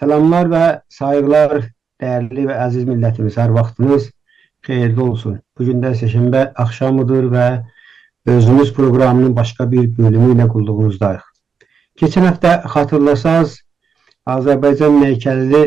Salamlar və sayğılar dəyərli və əziz millətimiz. Hər vaxtınız xeyirli olsun. Bu gün də səhşənbə axşamıdır və özümüz proqramının başqa bir bölümü ilə qulluğunuzdayıq. Keçən həftə xatırlasaz Azərbaycan mərkəzli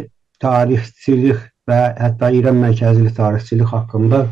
tarixçilik və hətta İran mərkəzli tarixçilik haqqında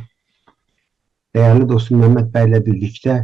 dəyərli dostum Məmməd bəy ilə birlikdə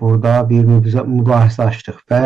burada bir mübahisə açdıq və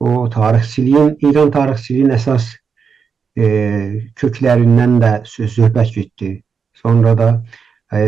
o tarixçiliyin, İran tarixçiliyin əsas e, köklərindən də söz söhbət getdi. Sonra da e,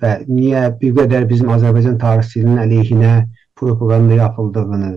və niyə bir qədər bizim Azərbaycan tarixçiliyinin əleyhinə propaganda yapıldığını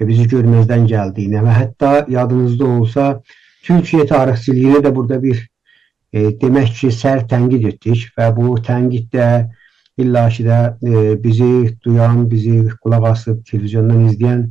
və bizi görməzdən gəldiyini və hətta yadınızda olsa Türkiyə tarixçiliyinə də burada bir e, demək ki, sərt tənqid etdik və bu tənqid də illa ki də e, bizi duyan, bizi qulaq asıb televizyondan izləyən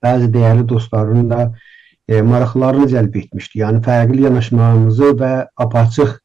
bəzi dəyərli dostlarının da e, maraqlarını cəlb etmişdi. Yəni fərqli yanaşmamızı və apaçıq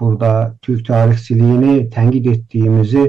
burada türk tarixçiliyini tənqid etdiyimizi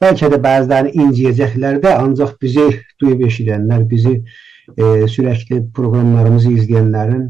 bəlkə də bəzilərini inciyəcəklər də, ancaq bizi duyub eşidənlər, bizi e, sürəkli proqramlarımızı izləyənlərin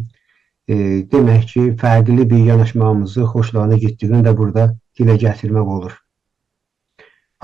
e, demək ki, fərqli bir yanaşmamızı xoşlarına getdiyini də burada dilə gətirmək olur.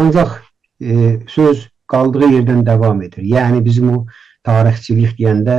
Ancaq e, söz qaldığı yerdən davam edir. Yəni bizim o tarixçilik deyəndə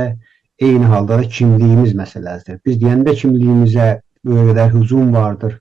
eyni halda da kimliyimiz məsələsidir. Biz deyəndə kimliyimizə böyle qədər hücum vardır.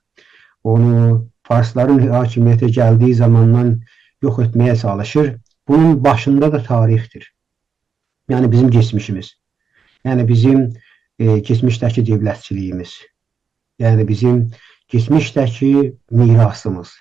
Onu Farsların hakimiyyətə gəldiyi zamandan yox etməyə çalışır. Bunun başında da tarixdir. Yəni bizim keçmişimiz. Yəni bizim e, keçmişdəki dövlətçiliyimiz. Yəni bizim keçmişdəki mirasımız.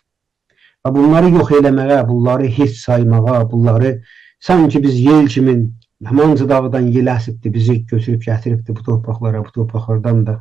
Və bunları yox eləməyə, bunları heç saymağa, bunları sanki biz yel kimin Həmancı dağdan yel əsibdi, bizi götürüb gətiribdi bu torpaqlara, bu torpaqlardan da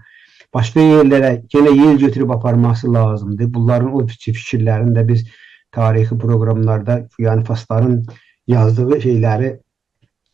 başqa yerlərə yenə yel götürüb aparması lazımdır. Bunların o fikirlərini də biz tarixi proqramlarda, yəni Fasların yazdığı şeyləri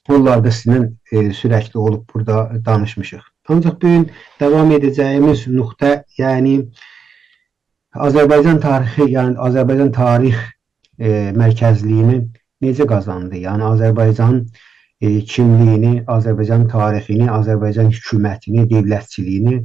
onlarda sizinlə e, sürəkli olub burada danışmışıq. Ancaq bu gün davam edəcəyimiz nöqtə, yəni Azərbaycan tarixi, yəni Azərbaycan tarix e, mərkəzliyini necə qazandı? Yəni Azərbaycan e, kimliyini, Azərbaycan tarixini, Azərbaycan hökumətini, dövlətçiliyini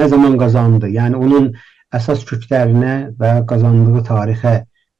nə zaman qazandı? Yəni onun əsas köklərinə və qazandığı tarixə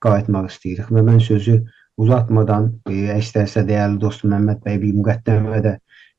qayıtmaq istəyirik. Və mən sözü uzatmadan, e, istərsə dəyərli dostum Məmməd bəy bir müqəddəmə də,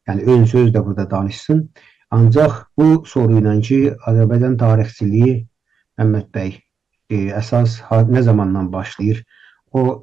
yəni ön söz də burada danışsın. Ancaq bu soru ilə ki, Azərbaycan tarixçiliyi Məmməd bəy e, əsas nə zamandan başlayır? O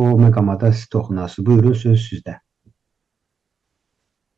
o məqamada siz toxunasınız. Buyurun söz sizdə.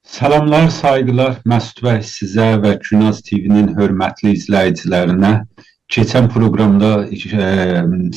Salamlar, sayğılar Məsud bəy sizə və Günaz TV-nin hörmətli izləyicilərinə. Keçən proqramda e,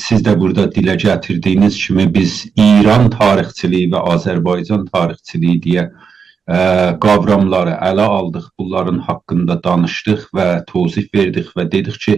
siz də burada dilə gətirdiyiniz kimi biz İran tarixçiliyi və Azərbaycan tarixçiliyi deyə e, qavramları ələ aldıq. Bunların haqqında danışdıq və tozih verdik və dedik ki,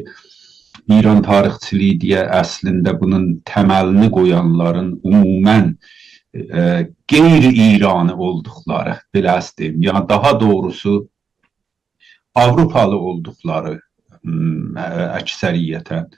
İran tarixçiliyi deyə əslində bunun təməlini qoyanların ümumən e, qeyri-İrani olduqları, beləsdir. Yəni daha doğrusu Avropalı olduqları əksəriyyətən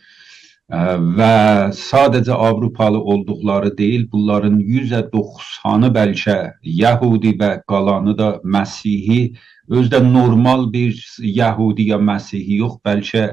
və sadəcə Avropalı olduqları deyil, bunların 190-ı bəlkə Yəhudi və qalanı da Məsihi özdə normal bir Yəhudi ya Məsihi yox, bəlkə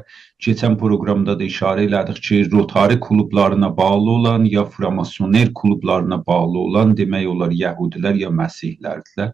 keçən proqramda da işarə elədik ki, Rotari klublarına bağlı olan ya Framasoner klublarına bağlı olan demək olar Yəhudilər ya Məsihlərdirlər.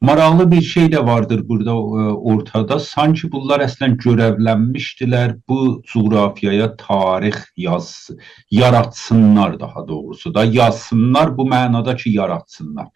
Maraqlı bir şey də vardır burada e, ortada. Sanki bunlar əslən görevlənmişdilər bu coğrafiyaya tarix yaz yaratsınlar daha doğrusu da yazsınlar bu mənada ki, yaratsınlar.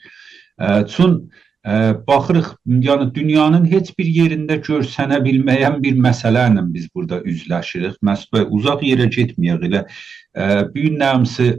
E, çün baxırıq, yəni dünyanın heç bir yerində görsənə bilməyən bir məsələ ilə biz burada üzləşirik. Məsud bəy, uzaq yerə getməyək elə. Bu gün nəmsi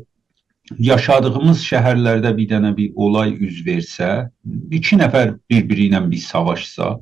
yaşadığımız şəhərlərdə bir dənə bir olay üz versə, iki nəfər bir-biri ilə bir savaşsa,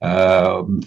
ə,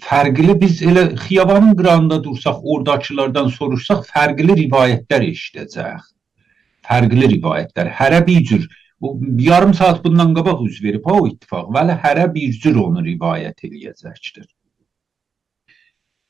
fərqli biz elə xiyabanın qırağında dursaq, oradakılardan soruşsaq, fərqli rivayətlər eşidəcəyik. Fərqli rivayətlər. Hərə bir cür Bu yarım saat bundan qabaq üz verib ha o ittifaq, vəli hərə bir cür onu rivayət eləyəcəkdir.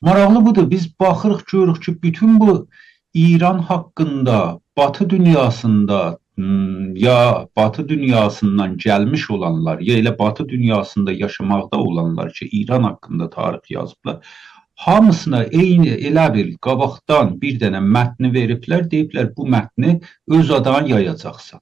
Maraqlı budur, biz baxırıq, görürük ki, bütün bu İran haqqında, Batı dünyasında hmm, ya Batı dünyasından gəlmiş olanlar, ya elə Batı dünyasında yaşamaqda olanlar ki, İran haqqında tarix yazıblar, hamısına eyni elə bir qabaqdan bir dənə mətni veriblər, deyiblər bu mətni öz adına yayacaqsan.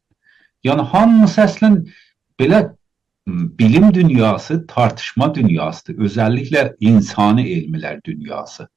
Yəni hamısı əslən belə bilim dünyası tartışma dünyasıdır. Özəlliklə insani elmlər dünyası.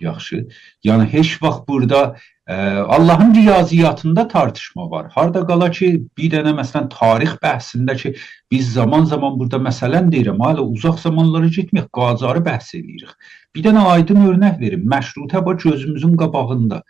Yaxşı. Yəni heç vaxt burada ə, Allahın riyaziyyatında tartışma var. Harda qala ki, bir dənə məsələn tarix bəhsində ki, biz zaman-zaman burada məsələn deyirəm, hələ uzaq zamanlara getməyək, Qacarı bəhs eləyirik. Bir dənə aydın örnək verim. Məşrutə var gözümüzün qabağında.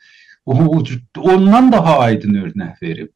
O, ondan daha aydın örnək verim.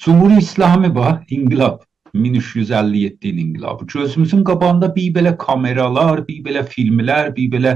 Cumhuri İslami var, inqilab. 1357-in inqilabı. Gözümüzün qabağında bir belə kameralar, bir belə filmlər, bir belə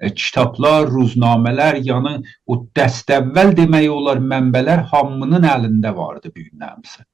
e, kitablar, ruznamələr, yəni o dəstəvvəl demək olar mənbələr hamının əlində vardı bu gün nəmsə.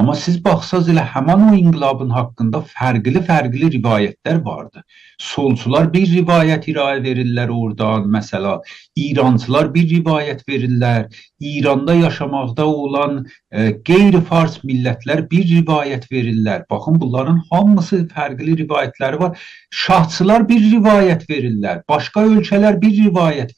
Amma siz baxsaz elə həmin o inqilabın haqqında fərqli-fərqli rivayətlər vardı. Solçular bir rivayət irayə verirlər oradan, məsəla İrancılar bir rivayət verirlər. İranda yaşamaqda olan e, qeyri-fars millətlər bir rivayət verirlər. Baxın bunların hamısı fərqli rivayətləri var. Şahçılar bir rivayət verirlər. Başqa ölkələr bir rivayət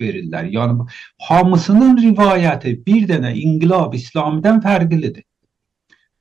verirlər. Yəni hamısının rivayəti bir dənə inqilab İslamidən fərqlidir.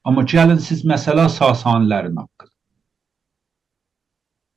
Amma gəlin siz məsələ Sasanilərin haqqıdır.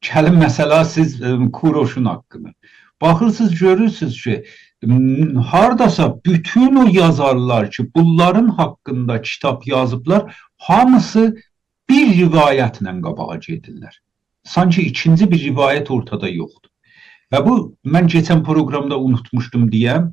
Gəlin məsələ siz Kuroşun haqqıdır. Baxırsınız, görürsünüz ki, hardasa bütün o yazarlar ki, bunların haqqında kitab yazıblar, hamısı bir rivayətlə qabağa gedirlər. Sanki ikinci bir rivayət ortada yoxdur. Və bu, mən keçən proqramda unutmuşdum deyəm,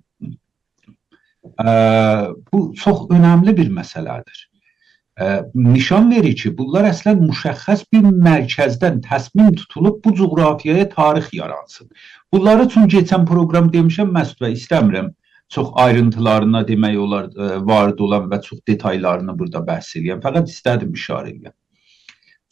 ə, bu çox önəmli bir məsələdir nişan verir ki, bunlar əslən müşəxəs bir mərkəzdən təsmin tutulub bu coğrafiyaya tarix yaransın. Bunları üçün keçən proqram demişəm, Məsud bəy, istəmirəm çox ayrıntılarına demək olar ə, varid olan və çox detallarını burada bəhs edirəm. Fəqət istədim işarə edirəm.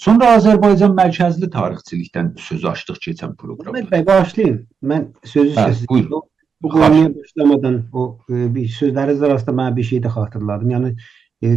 Sonra Azərbaycan mərkəzli tarixçilikdən söz açdıq keçən proqramda. Məhəmməd bəy, başlayın. Mən sözü hə, siz buyurun. Bu qonuya başlamadan o e, bir sözləriniz arasında mənə bir şey də xatırladım. Yəni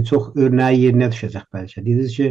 çox örnəyi yerinə düşəcək bəlkə. Dediniz ki,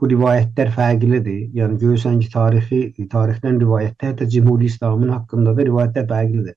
bu rivayətlər fərqlidir. Yəni görürsən ki, tarixi tarixdən rivayətlər, hətta Cümhuri İslamın haqqında da rivayətlər fərqlidir.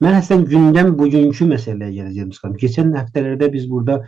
Mən əslən gündəm bugünkü məsələyə gələcəm çıxam. Keçən həftələrdə biz burada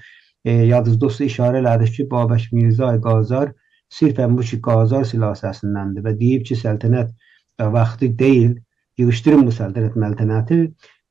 e, yadınızda olsa işarə elədik ki, Babək Mirzə Qazar sirfən bu ki, Qazar silasəsindəndir və deyib ki, səltənət vaxtı deyil, yığışdırın bu səltənət məltənəti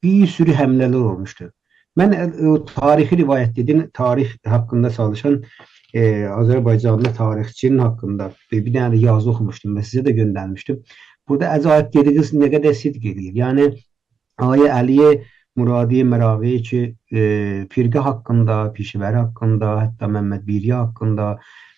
bir sürü həmlələr olmuşdur. Mən e, o tarixi rivayət dedin, tarix haqqında çalışan e, Azərbaycanlı tarixçinin haqqında bir, bir dənə də yazı oxumuşdum və sizə də göndərmişdim. Burada əcaib gediniz nə qədər sidq eləyir. Yəni Ayə Əliyə Muradiyə Məravi ki, e, firqə haqqında, pişəvəri haqqında, hətta Məmməd Biriyə haqqında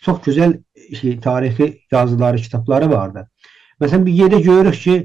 çox gözəl şey, tarixi yazıları, kitabları vardı. Məsələn, bir yerdə görürük ki,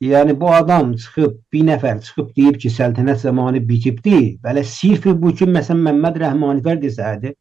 Yəni bu adam çıxıb, bir nəfər çıxıb deyib ki, səltənət zamanı bitibdi. Belə sirf bu ki, məsələn Məmməd Rəhmanifər desəydi,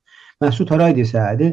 Məsud Haray desəydi,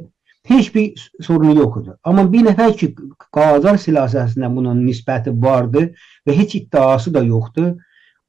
heç bir sorunu yox idi. Amma bir nəfər ki, Qacar silasəsində bunun nisbəti vardı və heç iddiası da yoxdur.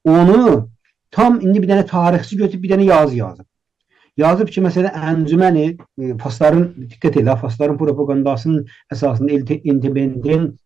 Onu tam indi bir dənə tarixçi götürüb bir dənə yazı yazıb. Yazıb ki, məsələn, əncüməni e, Fasların diqqət elə, Fasların propagandasının əsasında independent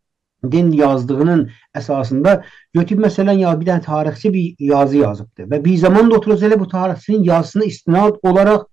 din yazdığının əsasında götürüb məsələn ya bir dənə tarixçi bir yazı yazıbdı və bir zaman da oturacaq elə bu tarixçinin yazısına istinad olaraq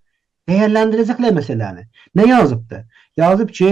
dəyərləndirəcəklər məsələni. Nə yazıbdı? Yazıb ki,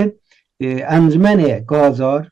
e, Əncüməni Qacar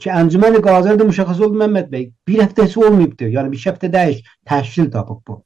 ki, Əncüməni Qacar da müşəxəs oldu Məmməd bəy. Bir həftəsi olmayıbdı. Yəni bir həftə dəyiş təşkil tapıb bu.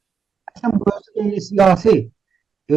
Əslən bu siyasi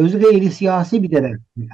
özü qeyri-siyasi bir dənə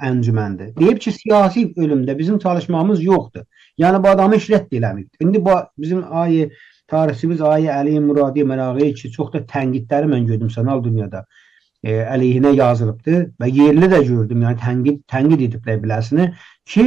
əncüməndir. Deyib ki, siyasi ölümdə bizim çalışmamız yoxdur. Yəni bu adamı rədd eləmir. İndi bu bizim ayə tarixçimiz Ayə Əli Muradi Məraği ki, çox da tənqidləri mən gördüm sanal dünyada. E, əleyhinə yazılıbdı və yerli də gördüm. Yəni tənqid tənqid ediblər biləsini ki,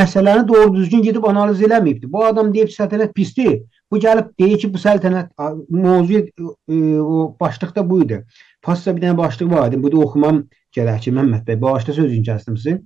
məsələni doğru düzgün gedib analiz eləməyibdi. Bu adam deyib səltənət pisdir. Bu gəlib deyir ki, bu səltənət mövzu e, o başlıqda bu idi. Farsça bir dənə başlıq var idi. Bu da oxumam gərək ki, Məmməd bəy, bağışda sözünü kəsdim sizin.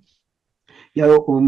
Yəni o,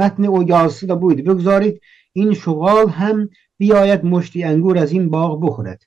mətni o yazısı da bu idi. بگذارید این شغال هم بیاید مشتی انگور از این باغ بخورد.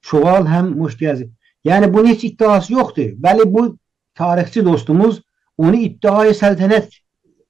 Şoğal həm muşti yazı. Yəni bunun heç iddiası yoxdur. Bəli bu tarixçi dostumuz onu iddiayı səltənət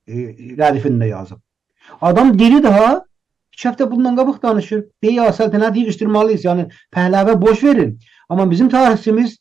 e, rədifində yazıb. Adam diri daha iki həftə bundan qabaq danışır. Deyir, ya səltənət yığışdırmalıyız. Yəni pəhləvə boş verin. Amma bizim tarixçimiz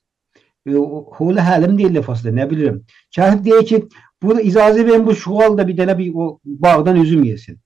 e, Hulu Həlim deyil lafasıdır, nə bilirəm. Şərif deyir ki, burada icazə verin bu şual da bir dənə bir o bağdan üzüm yesin.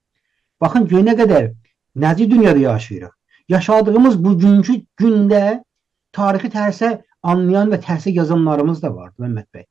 Baxın gör nə qədər nəzi dünyada yaşayırıq. Yaşadığımız bugünkü gündə tarixi tərsə anlayan və tərsə yazanlarımız da vardı Məhəmməd bəy.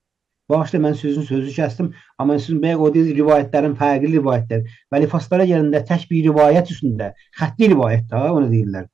Bağışla mən sözün sözü kəsdim, amma sizin bəyə o dediz rivayətlərin fərqli rivayətlər. Vəli Faslara gələndə tək bir rivayət üstündə, xətti rivayət daha onu deyirlər.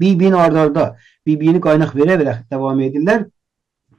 Bir-birin ardarda, bir-birini qaynaq verə-verə davam edirlər.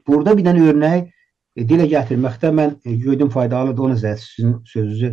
Burada bir dənə örnək e, dilə gətirməkdə mən e, gördüm faydalıdır. Ona zət sizin sözünüzü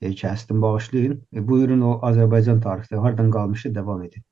e, kəsdim, bağışlayın. E, buyurun o Azərbaycan tarixdə hardan qalmışdı, davam edin.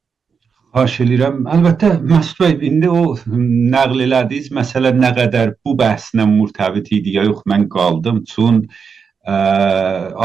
Xahiş edirəm. Əlbəttə Məsud bəy, indi o nəql elədiniz məsələ nə qədər bu bəhslə mürtəbit idi ya yox, mən qaldım. Çün ə,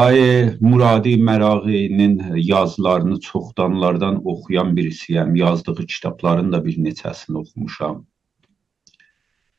Ayə Muradi Mərağinin yazılarını çoxdanlardan oxuyan birisiyəm. Yazdığı kitabların da bir neçəsini oxumuşam.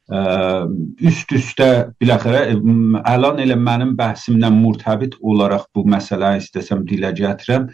Üst-üstə biləxərə əlan elə mənim bəhsimlə mürtəbit olaraq bu məsələni istəsəm dilə gətirəm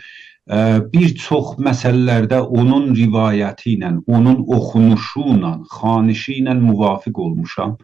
bir çox məsələlərdə onun rivayəti ilə, onun oxunuşu ilə, xanişi ilə müvafiq olmuşam.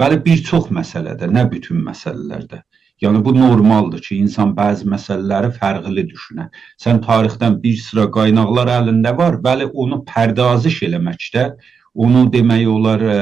Bəli, bir çox məsələdə, nə bütün məsələlərdə. Yəni bu normaldır ki, insan bəzi məsələləri fərqli düşünə. Sən tarixdən bir sıra qaynaqlar əlində var, bəli, onu pərdaziş eləməkdə, onu demək olar ə,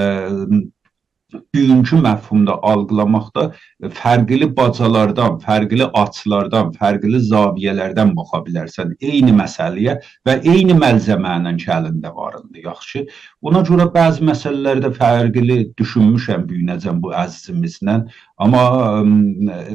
bugünkü məfhumda algılamaqda fərqli bacalardan, fərqli açılardan, fərqli zaviyələrdən baxa bilərsən eyni məsələyə və eyni məlzəmə ilə kəlində varındı. Yaxşı. Buna görə bəzi məsələlərdə fərqli düşünmüşəm büyünəcəm bu əzizimizlə, amma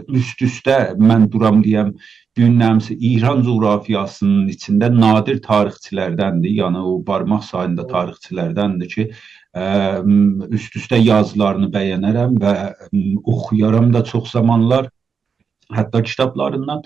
üst-üstə mən duram deyəm gündəmsi İran coğrafiyasının içində nadir tarixçilərdəndir. Yəni o barmaq sayında tarixçilərdəndir ki, üst-üstə yazılarını bəyənərəm və oxuyaram da çox zamanlar, hətta kitablarından.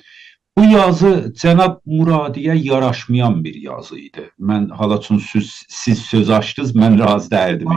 Bu yazı cənab Muradiyə yaraşmayan bir yazı idi. Mən hala üçün siz, siz söz açdınız, mən razı dərdim.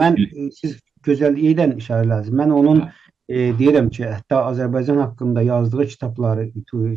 Mən siz gözəllikdən işarə lazım. Mən onun hə. E, deyirəm ki, hətta Azərbaycan haqqında yazdığı kitabları,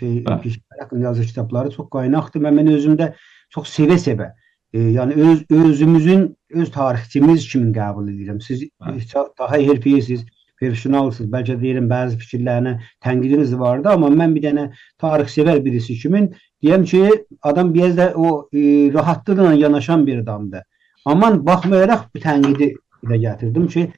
şey, hə. haqqında yazdığı kitabları çox qaynaqdır və mən özümdə çox sevə-sevə e, yəni öz özümüzün öz tarixçimiz kimi qəbul edirəm. Siz Hə. daha hərfiyəsiz, professionalsınız. Bəlkə deyirəm bəzi fikirlərinə tənqidiniz vardı, amma mən bir dənə tarixsevər birisi kimi deyəm ki, adam biraz da o e, rahatlıqla yanaşan bir adamdır. Amma baxmayaraq bu tənqidi də gətirdim ki,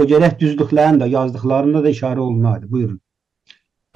o gərək düzlüklərin də yazdıqlarında da işarə olunardı. Buyurun.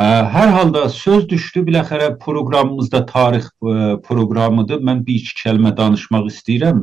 Hər halda söz düşdü biləxərə proqramımızda tarix proqramıdır. Mən bir iki kəlmə danışmaq istəyirəm.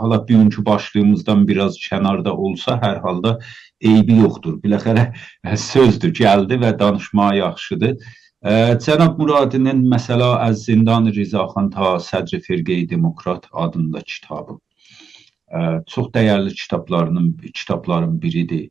Hala bugünkü başlığımızdan biraz kənarda olsa, hər halda eybi yoxdur. Biləxərə sözdür, gəldi və danışmağa yaxşıdır. Cənab Muradinin məsələ əz Zindan Rizaxan ta Sədri Firqeyi Demokrat adında kitabı. Çox dəyərli kitablarının kitabların biridir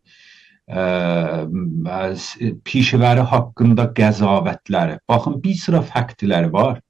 pişəvəri haqqında qəzavətləri. Baxın, bir sıra fəktlər var.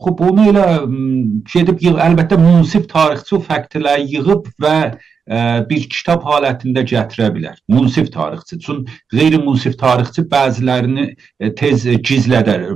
Xub onu elə gedib yığ, əlbəttə münsif tarixçi o fəktləri yığıb və ə, bir kitab halətində gətirə bilər. Münsif tarixçi. Çün qeyri-münsif tarixçi bəzilərini ə, tez ə, gizlədər.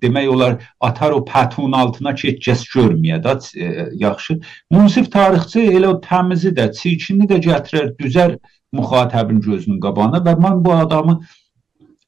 Demək olar atar o pətun altına kəs görməyə də ə, yaxşı. Münsif tarixçi elə o təmizi də, çirkini də gətirər, düzər müxatəbin gözünün qabağına və mən bu adamı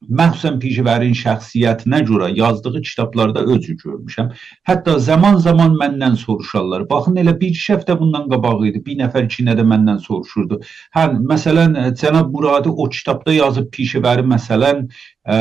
məxsusən Pişəvərin şəxsiyyətinə görə yazdığı kitablarda özü görmüşəm. Hətta zaman-zaman məndən soruşarlar. Baxın elə bir iki həftə bundan qabaq idi. Bir nəfər iki nədə məndən soruşurdu. Hə, məsələn cənab Muradi o kitabda yazıb Pişəvəri məsələn ə,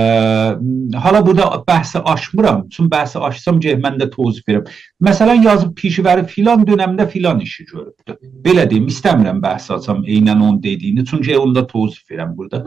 hala burada bəhsi açmıram. Çünki bəhsi açsam gəh mən də tozif verəm. Məsələn yazıb Pişəvəri filan dövrdə filan işi görübdü. Belə deyim, istəmirəm bəhs açam eynən onun dediyini. Çünki onda tozif verəm burada.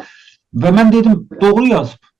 Və mən dedim, doğru yazıb.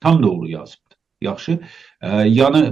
Tam doğru yazıbdı. Yaxşı. E, yəni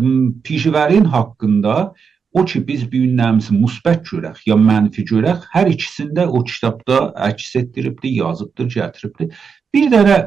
pişəvərin haqqında o ki biz bu günlərimizi müsbət görək ya mənfi görək, hər ikisində o kitabda əks etdiribdi, yazıbdır, gətiribdi. Bir dənə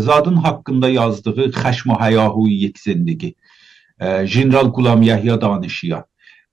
zadın haqqında yazdığı Xəşm və Həyahu Yek zindigi. General Qulam Yəhya danışıya.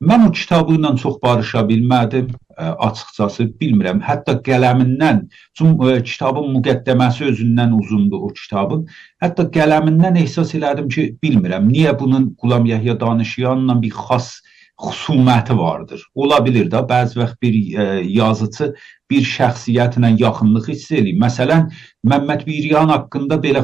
Mən o kitabı ilə çox barışa bilmədim, ə, açıqcası bilmirəm. Hətta qələmindən, çünki kitabın müqəddəməsi özündən uzundur o kitabın. Hətta qələmindən ehsas elədim ki, bilmirəm niyə bunun Qulam Yəhya Danışyanla bir xas xüsuməti vardır. Ola bilər də bəzi vaxt bir ə, yazıcı bir şəxsiyyətlə yaxınlıq hiss eləyir. Məsələn, Məmməd Biriyan haqqında belə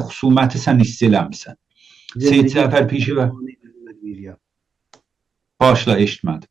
xüsuməti sən hiss eləmisən. Seyid Cəfər Pişəvər Başla eşitmədim.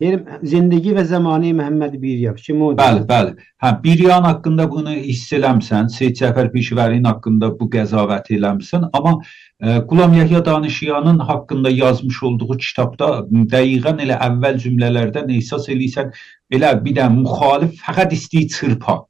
Deyirəm, Zindagi və Zamanı Məhəmməd Biryab kim o? Bəli, bəli. Hə, Biryan haqqında bunu hiss eləmsən, Seyid Cəfər Pişəvərin haqqında bu qəzavəti eləmsən, amma ə, Qulam Yəhya Danışyanın haqqında yazmış olduğu kitabda dəqiqən elə əvvəl cümlələrdən ehsas eləyirsən, elə bir də müxalif fəqət istəyir çırpa.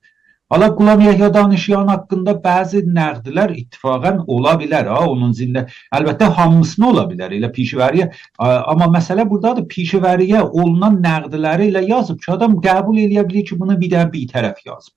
Hala Qulam Yəhya Danışyan haqqında bəzi nəqdlər ittifaqən ola bilər, ha, onun zində. Əlbəttə hamısını ola bilər elə pişəvəriyə, amma məsələ burdadır, pişəvəriyə olunan nəqdləri ilə yazıb ki, adam qəbul eləyə bilir ki, bunu bir də bir tərəf yazıb.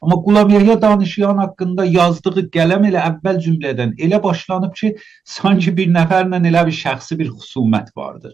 Amma Qulam Yəhya Danışyan haqqında yazdığı qələm elə əvvəl cümlədən elə başlanıb ki, sanki bir nəfərlə elə bir şəxsi bir xüsumət vardır.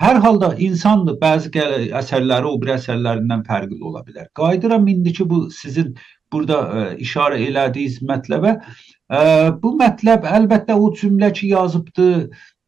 Hər halda insandır, bəzi əsərləri o bir əsərlərindən fərqli ola bilər. Qayıdıram indiki bu sizin burada ə, e, işarə elədiyiniz mətləbə. Ə, e, bu mətləb əlbəttə o cümlə ki yazıbdı,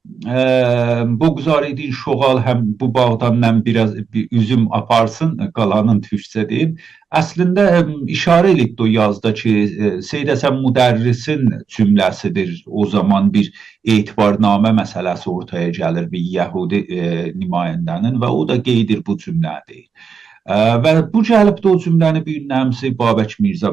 Hə, ə, Boqzar idin Şoğal həm bu bağdan mən biraz bir üzüm aparsın qalanın türkçə deyib. Əslində ə, işarə elitdi o yazda ki, e, Seyid Həsən müdərrisin cümləsidir. O zaman bir etibarnamə məsələsi ortaya gəlir bir yəhudi ə, nümayəndənin və o da qeydir bu cümlədir. Ə, e, və bu cəlbdə o cümləni bir nəmsi Babək Mirzə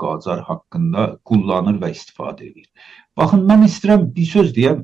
Qacar haqqında qullanır və istifadə edir. Baxın, mən istəyirəm bir söz deyəm,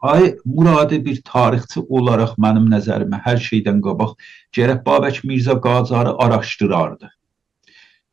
Ay Muradi bir tarixçi olaraq mənim nəzərimə hər şeydən qabaq gərək Babək Mirzə Qacarı araşdırardı.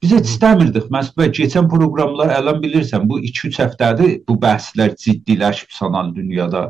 Biz heç istəmirdik. Məsələn, keçən proqramlar ələn bilirsən, bu 2-3 həftədir bu bəhslər ciddiləşib sanal dünyada.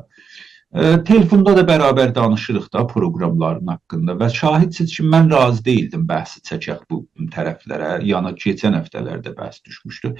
Telefonda da bərabər danışırıq da proqramların haqqında və şahidsiniz ki, mən razı deyildim bəhsi çəkək bu tərəflərə. Yəni keçən həftələrdə bəhs düşmüşdü.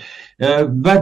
Və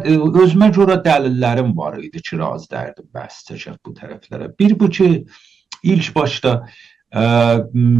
özümə görə dəlillərim var idi ki, razı dərdim bəhs çəkək bu tərəflərə. Bir bu ki, ilk başda ə,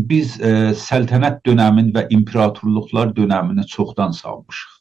biz ə, səltənət dönəmin və imperatorluqlar dönəmini çoxdan salmışıq.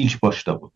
İlk başda bu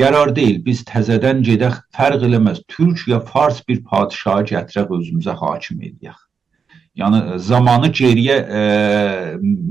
qərar deyil. Biz təzədən gedək, fərq eləməz. Türk ya Fars bir padşahı gətirək özümüzə hakim eləyək. Yəni zamanı geriyə e,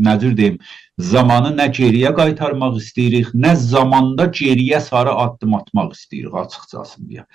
nədir deyim, zamanı nə geriyə qaytarmaq istəyirik, nə zamanda geriyə sarı addım atmaq istəyirik açıqcasını deyə.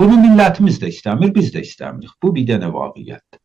Bunu millətimiz də istəmir, biz də istəmirik. Bu bir dənə vaqiətdir.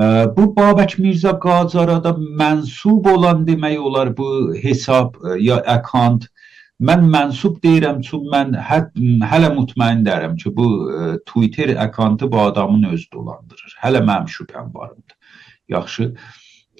E, bu Babək Mirzə Qacara da mənsub olan demək olar bu hesab e, ya akant Mən mənsub deyirəm çünki mən hə, hələ mutmain deyirəm ki, bu ə, Twitter akkauntı bu adamın özü dolandırır. Hələ mənim şübhəm varımdır. Yaxşı.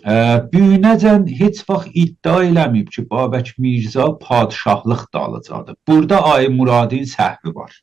Ə, büyünəcən heç vaxt iddia eləməyib ki, Babək Mirzə padşahlıq dalıcadır. Burada Ay Muradin səhvi var.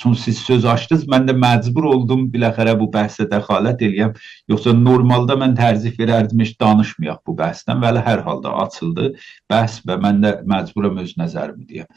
Çünki siz söz açdınız, mən də məcbur oldum biləxərə bu bəhsə dəxalət eləyəm. Yoxsa normalda mən tərzih verərdim, heç danışmayaq bu bəhsdən. Vəli hər halda açıldı bəhs və mən də məcburam öz nəzərimi deyəm.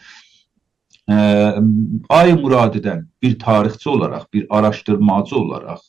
Ə, Ay Muradidən bir tarixçi olaraq, bir araşdırmacı olaraq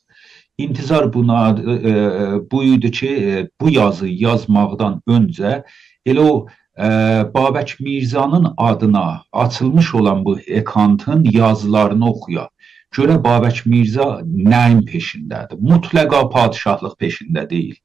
intizar buna ə, bu idi ki, bu yazı yazmaqdan öncə elə o Babək Mirzanın adına açılmış olan bu ekantın yazılarını oxuya. Görə Babək Mirza nəyin peşindədir? Mütləqa padişahlıq peşində deyil.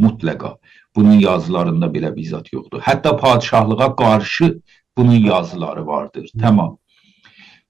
Mütləqa. Bunun yazılarında belə bizzat yoxdur. Hətta padişahlığa qarşı bunun yazıları vardır. Tamam.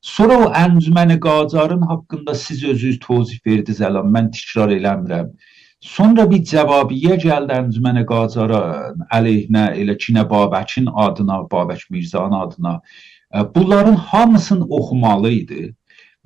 Sonra o Əncüməni Qacarın haqqında siz özünüz tozif verdiniz əlan. Mən təkrar eləmirəm. Sonra bir cavabiyyə gəldi Əncümənə Qacara əleyhinə elə Kinə Babəkin adına, Babək Mirzanın adına. E, bunların hamısını oxumalı idi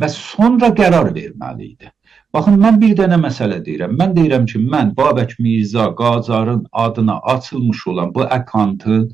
və sonra qərar verməli idi. Baxın, mən bir dənə məsələ deyirəm. Mən deyirəm ki, mən Babək Mirza Qacarın adına açılmış olan bu akkantın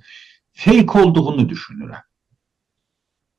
fake olduğunu düşünürəm.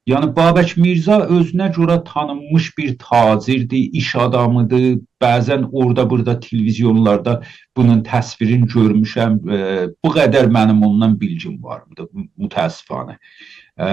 Yəni Babək Mirzə özünə görə tanınmış bir tacirdir, iş adamıdır. Bəzən orada-burada televizyonlarda bunun təsvirini görmüşəm. E, bu qədər mənim ondan bilgim vardı, mütəəssifanə. E,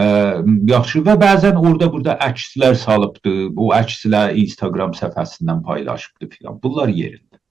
yaxşı və bəzən orada-burada əkslər salıbdı. Bu əkslər Instagram səhifəsindən paylaşıbdı filan. Bunlar yerində.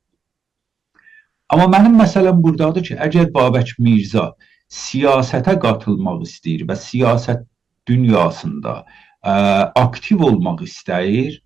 Amma mənim məsələm burdadır ki, əgər Babək Mirza siyasətə qatılmaq istəyir və siyasət dünyasında ə, aktiv olmaq istəyir,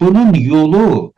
bunun yolu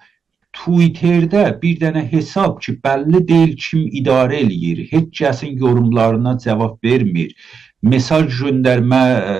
Twitterdə bir dənə hesab ki, bəlli deyil kim idarə eləyir, heç kəsin yorumlarına cavab vermir. Mesaj göndərmə ə,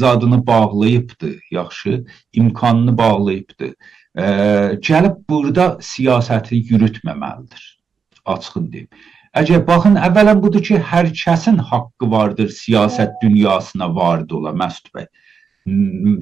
zadını bağlayıbdı, yaxşı, imkanını bağlayıbdı. Ə, gəlib burada siyasəti yürütməməlidir. Açığın deyim. Əgər baxın, əvvələn budur ki, hər kəsin haqqı vardır siyasət dünyasına varid ola, Məsud bəy.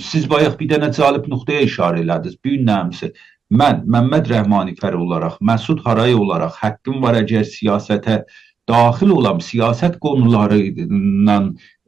Siz bayaq bir dənə cəlib nöqtəyə işarə elədiniz. Bu gün nəmsə mən Məmməd Rəhmanifər olaraq, Məsud Haray olaraq haqqım var əgər siyasətə daxil olam, siyasət qonuları ilə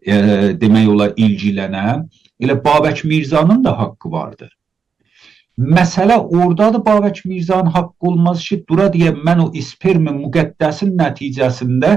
e, demək olar ilgilənəm, elə Babək Mirzanın da haqqı vardır. Məsələ oradadır Babək Mirzanın haqqı olmaz ki, dura deyə mən o spermin müqəddəsin nəticəsində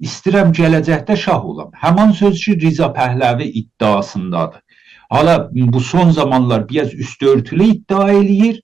istəyirəm gələcəkdə şah olam. Həman söz ki, Riza Pəhləvi iddiasındadır. Hala bu son zamanlar biraz üstörtülü iddia eləyir.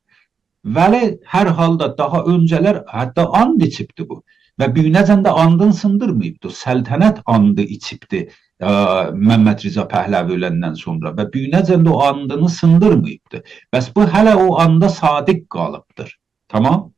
Vəli hər halda daha öncələr hətta and içibdi bu. Və büyünəcən də andın sındırmayıbdı. Səltənət andı içibdi Məmməd Riza Pəhləvi öləndən sonra və büyünəcən də o andını sındırmayıbdı. Bəs bu hələ o anda sadiq qalıbdır. Tamam?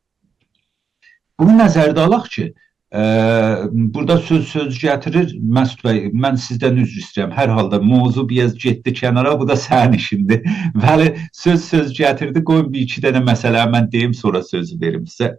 Bunu nəzərdə alaq ki, burada söz söz gətirir Məsud bəy, mən sizdən üzr istəyirəm. Hər halda mövzu biraz getdi kənara, bu da sənin işindir. Bəli, söz söz gətirdi. Qoyun bir iki dənə məsələ mən deyim, sonra sözü verim sizə.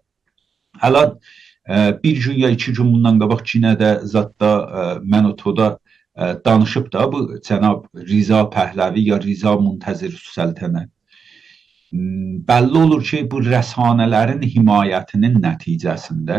Hələ bir gün ya iki gün bundan qabaq Çinədə zətdə mən otoda danışıb da bu cənab Riza Pəhləvi ya Riza Muntəzir Səltənə bəlli olur ki, bu rəsanələrin himayətinin nəticəsində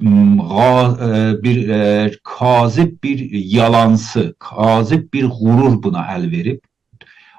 bir e, kazib bir yalansı, kazib bir qurur buna əl verib.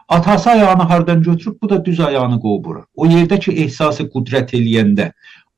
Atası ayağını hardan götürüb, bu da düz ayağını qovurur. O yerdə ki, ehsası qudrət eləyəndə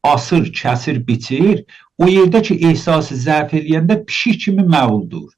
asır, kəsir, biçir, o yerdə ki, ehsası zəf eləyəndə pişik kimi məvuldur.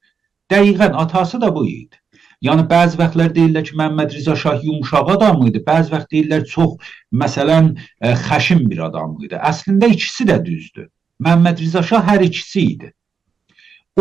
Dəqiqən atası da bu idi. Yəni bəzi vaxtlar deyirlər ki, Məmməd Rza Şah yumşaq adam idi, bəzi vaxt deyirlər çox, məsələn, ə, xəşin bir adam idi. Əslində ikisi də düzdür. Məmməd Rza Şah hər ikisi idi.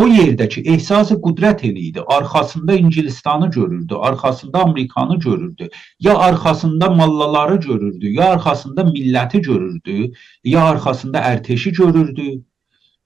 O yerdə ki, ehsası qudrət eli idi, arxasında İngilistanı görürdü, arxasında Amerikanı görürdü, ya arxasında mallaları görürdü, ya arxasında milləti görürdü, ya arxasında ərteşi görürdü,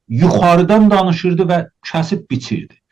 yuxarıdan danışırdı və kəsib biçirdi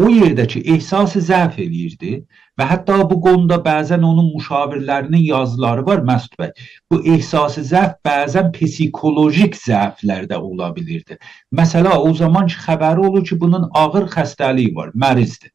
o yerdəki ehsası zəf eləyirdi və hətta bu qonuda bəzən onun müşavirlərinin yazıları var Məsud bəy. Bu ehsası zəf bəzən psixolojik zəflərdə ola bilirdi. Məsələ o zaman ki xəbəri olur ki, bunun ağır xəstəliyi var, mərizdir.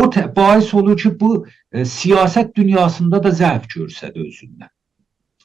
O bahis olur ki, bu e, siyasət dünyasında da zəf görsədə özündən.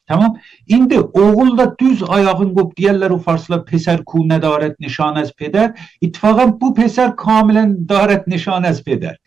Tamam. İndi oğul da düz ayağın qop deyərlər o farslar peser ku nedaret nişanəz pedər. İttifaqən bu peser kamilən darət nişanəz pedər.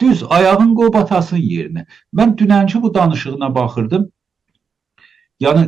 Düz ayağın qop atasın yerinə. Mən dünənki bu danışığına baxırdım. Yəni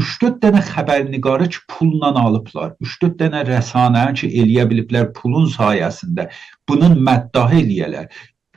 3-4 dənə xəbərnigarı ki, pulla alıblar. 3-4 dənə rəsanəni ki, eləyə biliblər pulun sayəsində. Bunun məddahı eləyələr.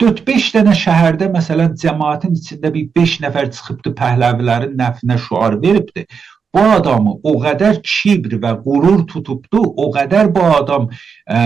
4-5 dənə şəhərdə məsələn cəmaətin içində bir 5 nəfər çıxıbdı Pəhləvilərin nəfinə şüar veribdi. Bu adamı o qədər kibr və qurur tutubdu, o qədər bu adam ə,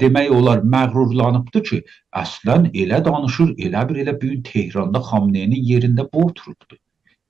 demək olar məğrurlanıbdı ki, əslən elə danışır, elə bir elə büyük Tehranda Xamneyinin yerində bu oturubdu.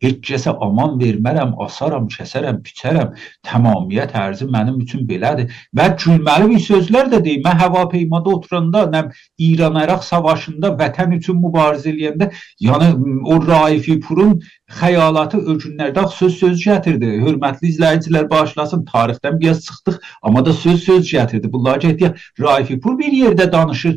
Heç kəsə aman vermərəm, asaram, kəsərəm, biçərəm. Tamamiyyət ərzi mənim üçün belədir. Və gülməli bir sözlər də deyim. Mən hava peymada oturanda, nə İran-Əraq savaşında vətən üçün mübarizə eləyəndə, yəni o Raifi Purun xəyalatı o günlərdə söz söz gətirdi. Hörmətli izləyicilər bağışlasın, tarixdən biraz çıxdıq, amma da söz söz gətirdi. Bunlar getdi. Raifi Pur bir yerdə danışır.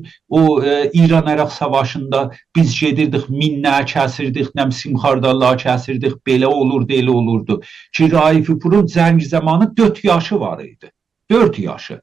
O e, İran-Əraq savaşında biz gedirdik, minnə kəsirdik, nəm simxardallar kəsirdik, belə olurdu, elə olurdu. Ki Raifi Purun cəng zamanı 4 yaşı var idi. 4 yaşı.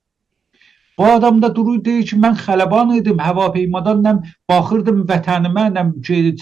Bu adam da durur deyir ki, mən xələban idim, həvapeymadan nəm baxırdım vətənimə, nəm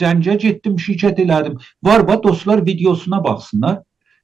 cəngə getdim, şirkət elədim. Var ba dostlar videosuna baxsınlar.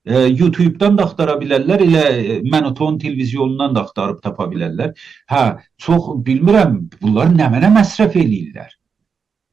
E, YouTube-dan da axtara bilərlər, elə e, Monoton televizyonundan da axtarıb tapa bilərlər. Hə, çox bilmirəm, bunlar nə mənə məsrəf eləyirlər.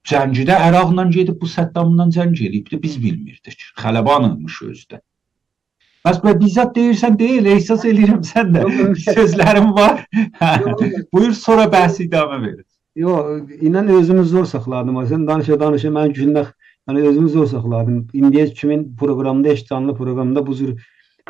Cəngidə Əraqla gedib bu Səddamla cəng eləyibdi, biz bilmirdik. Xələban imiş özdə. Məsələn, bizzat deyirsən deyil, ehsas eləyirəm sən də. Sözlərim var. Buyur sonra bəhsi idamə ver. Yox, inan özümü zor saxladım. Sən danışa danışa mən gündə yəni özümü zor saxladım. İndiyə kimin proqramda, canlı proqramda bu cür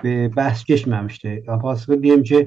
e, bəhs keçməmişdi. Apasıqı deyim ki,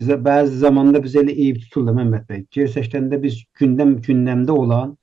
bizə bəzi zamanda biz elə eyib tutuldu Məmməd bəy. Gerçəkdən də biz gündəm gündəmdə olan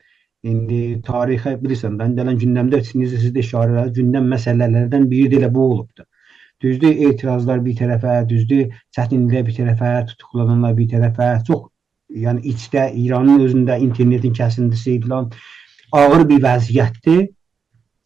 indi tarixə bilirsən, mən gələn gündəmdə sizin siz də işarə edərsiniz, gündəm məsələlərdən biri də elə bu olubdu. Düzdür, etirazlar bir tərəfə, düzdür, çətinliklər bir tərəfə, tutuqlananlar bir tərəfə, çox yəni içdə İranın özündə internetin kəsintisi filan ağır bir vəziyyətdir.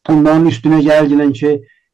Onların üstünə gəlgilən ki,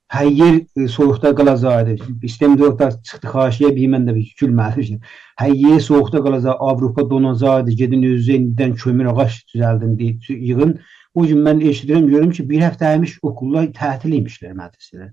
hər yer e, soyuqda qalacaqdır. İstəmdorlar çıxdı xahişiyə bir mən də bir gülməmişdim. Hər yer soyuqda qalacaq, Avropa donacaqdır. Gedin özünüzə indidən kömür ağac düzəldin, yığın. O gün mən eşidirəm, görürüm ki, bir həftə imiş okullar tətil imişlər mədrəsələr.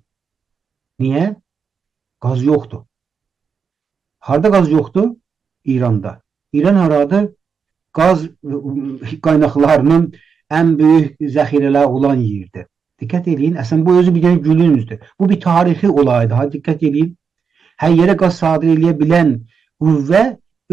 Niyə? Qaz yoxdur. Harda qaz yoxdur? İranda. İran haradır? Qaz qaynaqlarının ən böyük zəxirələr olan yerdir. Diqqət eləyin, əslən bu özü bir dənə gülündür. Bu bir tarixi olaydır. Ha diqqət eləyin. Hər yerə qaz sadir eləyə bilən qüvvə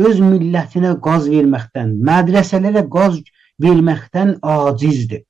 öz millətinə qaz verməkdən, mədrəsələrə qaz verməkdən acizdir.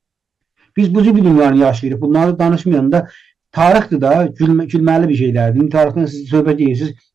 Biz bu cür dünyanı yaşayırıq. Bunları danışmayanda tarixdir da, gülmə, gülməli bir şeylərdir. Tarixdən siz söhbət edirsiniz,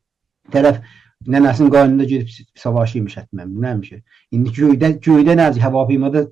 tərəf nənəsinin qaynında gedib savaş yemiş etməm, bilməmişəm. İndi göydə göydə nəzi hava pimada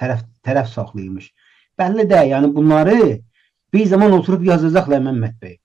tərəf tərəf saxlayırmış. Bəlli də, yəni bunları bir zaman oturub yazacaqlar Məmməd bəy.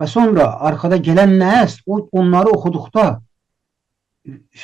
Və sonra arxada gələn nəsl o onları oxuduqda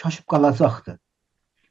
şaşıb qalacaqdı.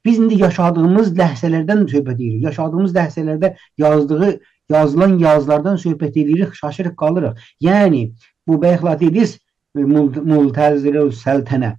Biz indi yaşadığımız ləhzələrdən söhbət edirik. Yaşadığımız ləhzələrdə yazdığı yazılan yazılardan söhbət edirik, şaşırıb qalırıq. Yəni bu bayaqla dediniz Multəzirə Səltənə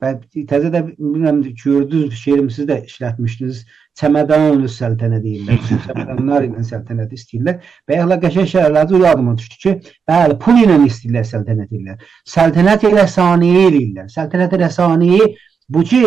və təzə də bilmirəm gördünüz şeirimsiz də işlətmişdiniz. Çəmədanlı səltənə deyirlər. Çəmədanlar ilə səltənət istəyirlər. Bayaqla qəşəng şəhərlərdə yadıma düşdü ki, bəli, pul ilə istəyirlər səltənət eləyirlər. Səltənət ilə saniyə eləyirlər. Səltənət ilə saniyə bu ki,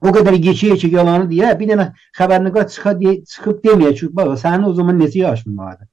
o qədər geçiyə ki, yalanı deyə, bir dənə xəbərniqə çıxa deyə, çıxıb deməyə ki, bax, sənin o zaman neçə yaşın vardı?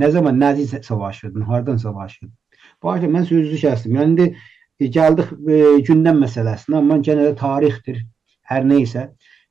Nə zaman nəzi savaşırdın, hardan savaşırdın? Başda mən sözlü şəxsim. Yəni indi e, gəldik e, gündəm məsələsinə, amma yenə də tarixdir. Hər nə isə.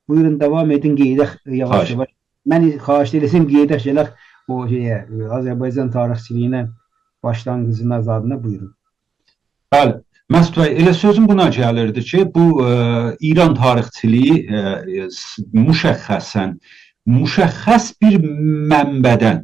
Buyurun davam edin, qeydək yavaş-yavaş. Mən xahiş edirəm qeydək gələk o şeyə Azərbaycan tarixçiliyinə başlanğıcına zadına buyurun. Bəli. Məsud bəy, elə sözüm buna gəlirdi ki, bu ə, e, İran tarixçiliyi ə, e, müşəxxəsən müşəxxəs bir mənbədən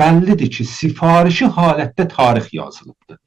bəllidir ki, sifarişi halətdə tarix yazılıbdır.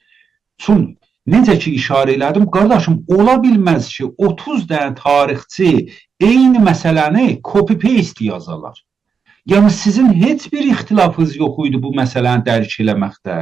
Çünki necə ki işarə elədim, qardaşım, ola bilməz ki, 30 dənə tarixçi eyni məsələni copy paste yazalar. Yəni sizin heç bir ixtilafınız yox idi bu məsələni dərk eləməkdə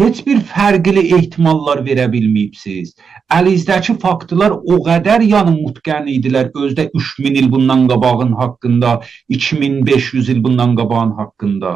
heç bir fərqli ehtimallar verə bilməyibsiz. Əlizdəki faktlar o qədər yəni mutqən idilər özdə 3000 il bundan qabağın haqqında, 2500 il bundan qabağın haqqında.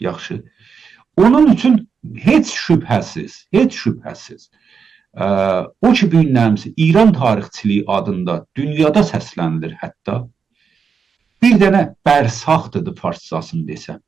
Yaxşı. Onun üçün heç şübhəsiz, heç şübhəsiz. Ə, o ki bu günlərimiz İran tarixçiliyi adında dünyada səslənilir hətta. Bir dənə Bərsaqdır farsçasını desəm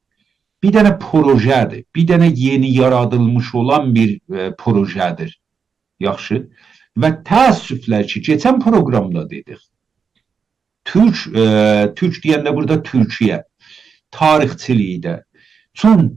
bir dənə projedir, bir dənə yeni yaradılmış olan bir e, projedir. Yaxşı. Və təəssüflər ki, keçən proqramda dedik. Türk e, Türk deyəndə burada Türkiyə tarixçiliyi də. Çün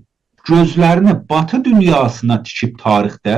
gözlərini Batı dünyasına tikib tarixdə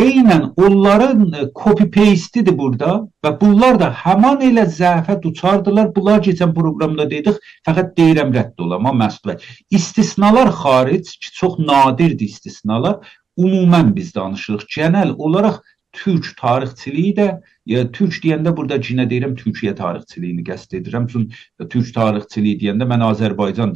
eynən onların e, copy paste'idir burada və bunlar da həman elə zəfə duçardılar. Bunlar keçən proqramda dedik, fəqət deyirəm rədd olama məsələ. İstisnalar xaric ki, çox nadirdir istisnalar. Ümumən biz danışırıq. Genel olaraq türk tarixçiliyi də, ya türk deyəndə burada cinə deyirəm Türkiyə tarixçiliyini qəsd edirəm. Çünki türk tarixçiliyi deyəndə mən Azərbaycan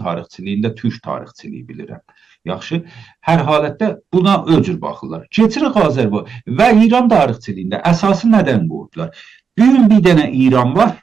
tarixçiliyində türk tarixçiliyi bilirəm. Yaxşı. Hər halətdə buna öcür baxırlar. Keçirik Azərbaycan və İran tarixçiliyində əsası nədən qoydular? Bu gün bir dənə İran var.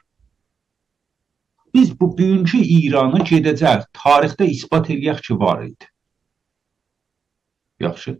Biz bu bugünkü İranı gedəcək tarixdə isbat eləyək ki, var idi. Yaxşı.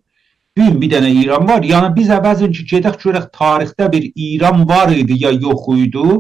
Gün bir dənə İran var. Yəni biz əvvəlcə ki, gedək görək tarixdə bir İran var idi ya yox idi.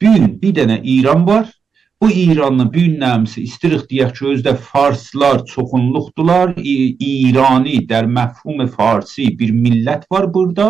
Gün bir dənə İran var. bu İranın bir nəmsi istirik deyək ki, özdə farslar çoxunluqdular. İrani, dər məfhum farsi bir millət var burada.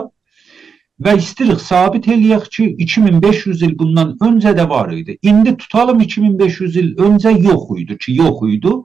Və istirik sabit eləyək ki, 2500 il bundan öncə də var idi. İndi tutalım 2500 il öncə yox idi ki, yox idi.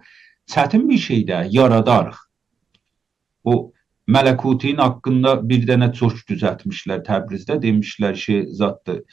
Çətin bir şey də yaradarıq. O Mələkutin haqqında bir dənə çox düzəltmişlər Təbrizdə. Demişlər ki, zatdır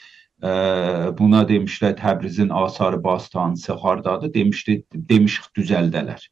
buna demişlər Təbrizin asarı bastanısı hardadır? Demişdi, demişik düzəldələr.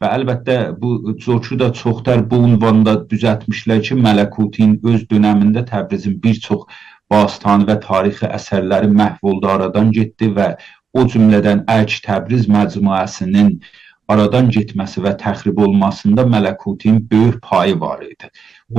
Və əlbəttə bu Coçu da çoxdar bu ünvanda düzəltmişlər ki, Mələkutin öz dönəmində Təbrizin bir çox bastanı və tarixi əsərləri məhv oldu, aradan getdi və o cümlədən Əlk Təbriz məcmuəsinin aradan getməsi və təxrib olmasında Mələkutin böyük payı var idi.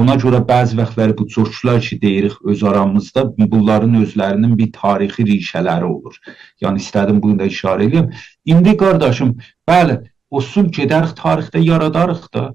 Ona görə bəzi vaxtlar bu coşkular ki deyirik öz aramızda bunların özlərinin bir tarixi rişələri olur. Yəni istədim bunu da işarə edeyim. İndi qardaşım, bəli, olsun gedərik tarixdə yaradarıq da.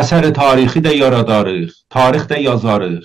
Əsəri tarixi də yaradarıq, tarix də yazarıq.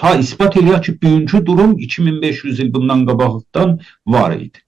Ta isbat eləyək ki, bugünkü durum 2500 il bundan qabaqdan var idi.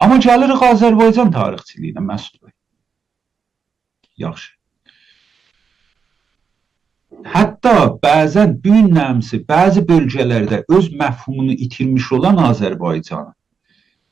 Amma gəlirik Azərbaycan tarixçiliyinə Məsud bəy. Yaxşı. Hətta bəzən büyün nəmsi bəzi bölgələrdə öz məfhumunu itirmiş olan Azərbaycanı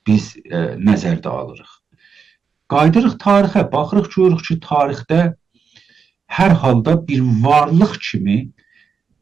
biz e, nəzərdə alırıq. Qaydırıq tarixə, baxırıq görürük ki, tarixdə hər halda bir varlıq kimi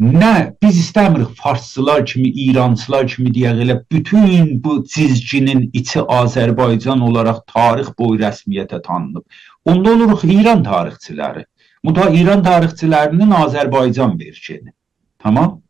Nə biz istəmirik farsçılar kimi, İrançılar kimi deyək elə bütün bu cizginin içi Azərbaycan olaraq tarix boyu rəsmiyyətə tanınıb. Onda oluruq İran tarixçiləri. Müta İran tarixçilərinin Azərbaycan verkeni. Tamam?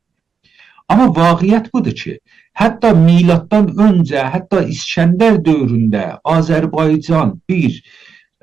Amma vaqiət budur ki, hətta miladdan öncə, hətta İskəndər dövründə Azərbaycan bir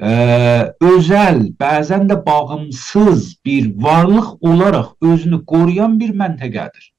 özəl, bəzən də bağımsız bir varlıq olaraq özünü qoruyan bir məntəqədir.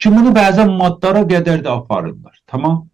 Ki, bunu bəzən maddara qədər də aparırlar. Tamam?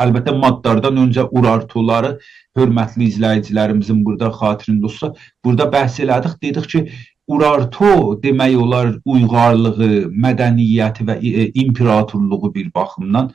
Əlbəttə, maddardan öncə Urartuları, hörmətli izləyicilərimizin burada xatirində olsa, burada bəhs elədik, dedik ki, Urartu demək olar uyğarlığı, mədəniyyəti və e, imperatorluğu bir baxımdan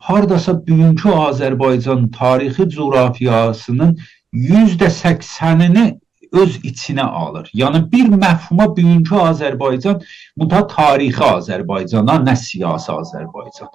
hardasa bugünkü Azərbaycan tarixi coğrafiyasının %80-ini öz içinə alır. Yəni bir məfhuma bugünkü Azərbaycan, mütə tarixi Azərbaycana, nə siyasi Azərbaycan.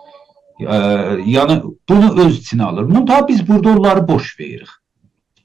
Yəni bunu öz içinə alır. Mütə biz burada onları boş veririk.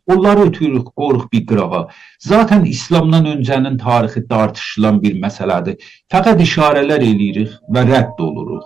Onları ötürürük, qoruq bir qırağa. Zaten İslamdan öncənin tarixi tartışılan bir məsələdir. Fəqət işarələr eləyirik və rədd oluruq.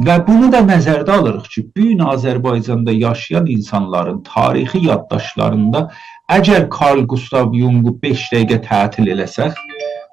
Və bunu da nəzərdə alırıq ki, bu gün Azərbaycanda yaşayan insanların tarixi yaddaşlarında əgər Carl Gustav Jungu 5 dəqiqə tətil eləsək,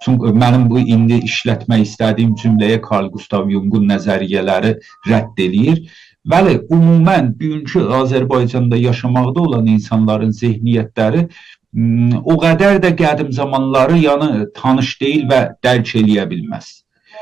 çünki mənim bu indi işlətmək istədiyim cümləyə Carl Gustav Jungun nəzəriyyələri rədd eləyir. Bəli, ümumən bugünkü Azərbaycanda yaşamaqda olan insanların zehniyyətləri o qədər də qədim zamanları yəni tanış deyil və dərk eləyə bilməz.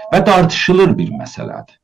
Və tartışılır bir məsələdir.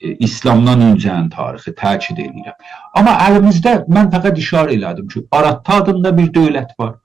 İslamdan öncənin tarixi təkid edirəm. Amma əlimizdə mən fəqət işarə elədim ki, Aratta adında bir dövlət var.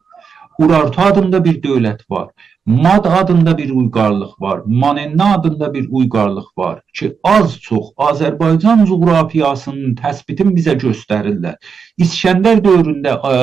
Urartu adında bir dövlət var. Mad adında bir uygarlıq var. Manenna adında bir uygarlıq var ki, az-çox Azərbaycan coğrafiyasının təsbitini bizə göstərirlər. İskəndər dövründə ə,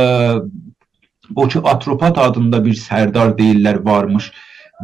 o ki, Atropat adında bir sərdar deyirlər varmış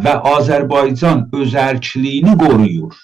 və Azərbaycan özərkliyini qoruyur.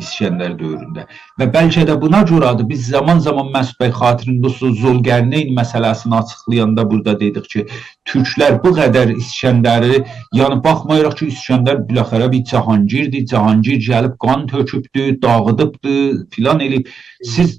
İskəndər dövründə. Və bəlkə də buna görədir biz zaman-zaman Məsud bəy xatirində Zulqərneyn məsələsini açıqlayanda burada dedik ki, türklər bu qədər İskəndəri, yəni baxmayaraq ki, İskəndər biləxərə bir Cahangirdir, Cahangir gəlib qan tökübdü, dağıdıbdı, filan elib. Siz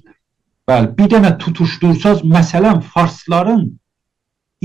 bəli, bir dənə tutuşdursaz, məsələn, farsların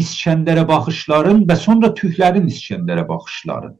İskəndərə baxışların və sonra türklərin İskəndərə baxışların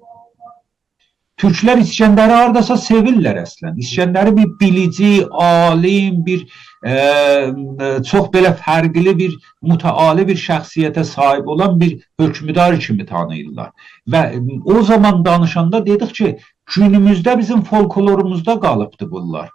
Türklər İskəndəri hardasa sevirlər əslən. İskəndəri bir bilici, alim, bir e, e, çox belə fərqli bir, mütəali bir şəxsiyyətə sahib olan bir hökmdar kimi tanıyırlar. Və o zaman danışanda dedik ki, günümüzdə bizim folklorumuzda qalıbdı bunlar.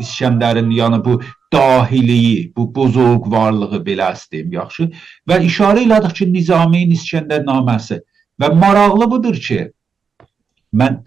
İskəndərin yəni bu dahiliyi, bu bozorq varlığı belə istəyim, yaxşı. Və işarə elədik ki, Nizamiyin İskəndər naməsi və maraqlı budur ki, mən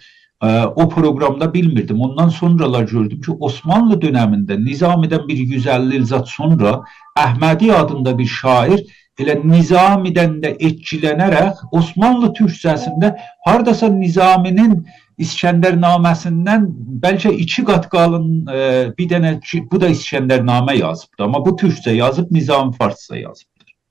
o programda bilmirdim. Ondan sonralar gördüm ki Osmanlı dönemində Nizamidən bir 150 il zat sonra Əhmədi adında bir şair elə Nizamidən də etkilənərək Osmanlı türkçəsində hardasa Nizaminin İskəndərnaməsindən bəlkə iki qat qalın e, bir dənə bu da İskəndərnamə yazıbdı, amma bu türkcə yazıb, Nizami farsça yazıbdır.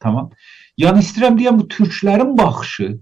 Tamam. Yəni istəyirəm deyəm bu türklərin baxışı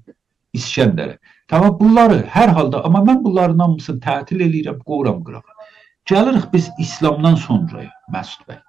İskəndərə. Tamam, bunları hər halda, amma mən bunların hamısını tətil eləyirəm, qoyuram qırağa. Gəlirik biz İslamdan sonraya, Məsud bəy.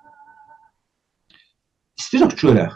İstəyirik görək.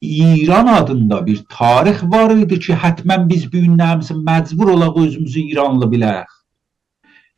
İran adında bir tarix var idi ki, həttəmən biz bu günlərimizi məcbur olaq özümüzü İranlı bilək.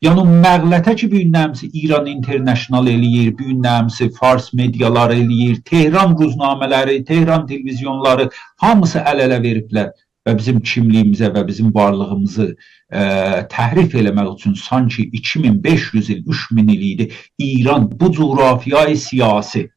Yəni məğlətə ki, bu günlərimizi İran International eləyir, bu günlərimizi Fars mediaları eləyir, Tehran ruznamələri, Tehran televizyonları hamısı əl-ələ veriblər və bizim kimliyimizə və bizim varlığımızı ə, təhrif eləmək üçün sanki 2500 il, 3000 il idi İran bu coğrafiyayı siyasi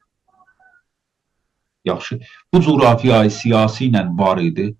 Yaxşı. Bu coğrafiyayı siyasi ilə var idi.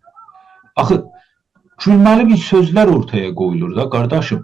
Axı gülməli bir sözlər ortaya qoyulur da, qardaşım.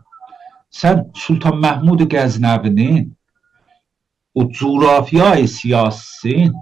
Sən Sultan Məhmud Qəznəvinin o coğrafiyayı siyasin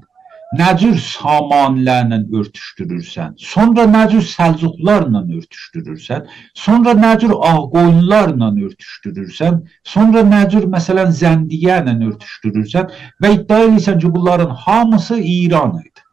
nə cür Samanilərlə örtüşdürürsən, sonra nə cür Səlcuqlarla örtüşdürürsən, sonra nə cür Ağqoyunlarla örtüşdürürsən, sonra nə cür məsələn Zəndiyə ilə örtüşdürürsən və iddia edirsən ki, bunların hamısı İran idi.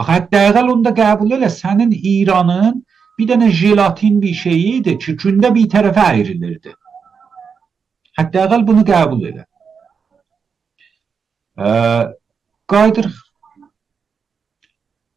Hətta əqəl onda qəbul elə sənin İranın bir dənə jelatin bir şeyi idi ki, gündə bir tərəfə əyrilirdi. Hətta bunu qəbul elə. Ə, qayıdırıq.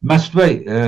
Məsud bəy, ə,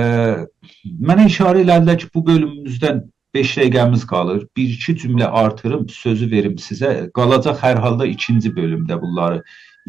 mənə işarə elədilər ki, bu bölümümüzdən 5 dəqiqəmiz qalır. Bir-iki cümlə artırım, sözü verim sizə. Qalacaq hər halda ikinci bölümdə bunları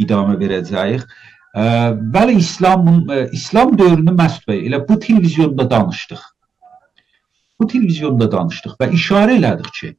idamə verəcəyik. Ə, bəli, İslam, ə, İslam dövrünü Məsud bəy, elə bu televizyonda danışdıq. Bu televizyonda danışdıq və işarə elədik ki,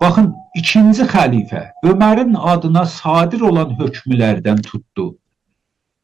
Baxın, ikinci xəlifə Ömərin adına sadir olan hökmlərdən tutdu.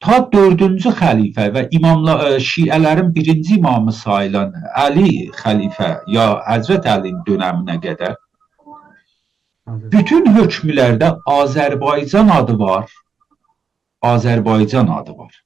Ta dördüncü xəlifə və imamla e, şiələrin birinci imamı sayılan Əli xəlifə ya Həzrət Əlinin dönəminə qədər bütün hökmlərdə Azərbaycan adı var. Azərbaycan adı var.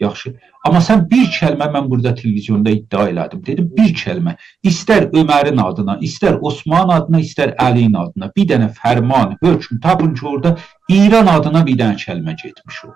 Yaxşı. Amma sən bir kəlmə mən burada televizyonda iddia elədim. Dedim bir kəlmə. İstər Ömərin adına, istər Osman adına, istər Əliyin adına bir dənə fərman, hökm tapın ki, orada İran adına bir dənə kəlmə getmiş o.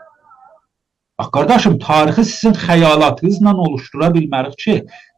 Bax qardaşım, tarixi sizin xəyalatınızla oluşdura bilmərik ki,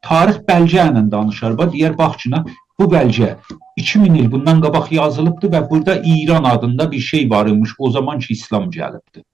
tarix bəlgə ilə danışar. Bax deyər bax ki, bu bəlgə 2000 il bundan qabaq yazılıbdı və burada İran adında bir şey var imiş. O zaman ki İslam gəlibdi.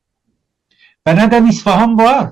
Və nədən İsfahan var?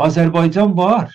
Azərbaycan var.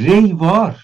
Rey var.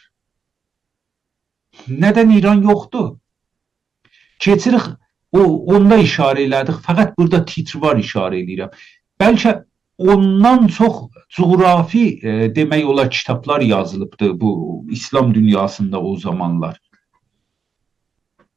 Nədən İran yoxdur? Keçirik o onda işarə elədik. Fəqət burada titr var işarə edirəm. Bəlkə ondan çox coğrafi e, demək olar kitablar yazılıbdı bu İslam dünyasında o zamanlar.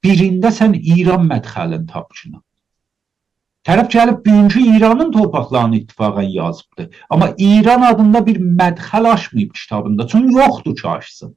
Birində sən İran mədxəlini tapçına. Tərəf gəlib bugünkü İranın torpaqlarını ittifaqən yazıbdı. Amma İran adında bir mədxəl açmayıb kitabında. Çünki yoxdur ki, açsın.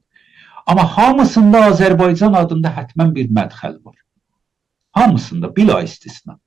Amma hamısında Azərbaycan adında hətmən bir mədxəl var. Hamısında, bila istisna.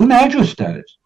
Bu nəyə göstərir?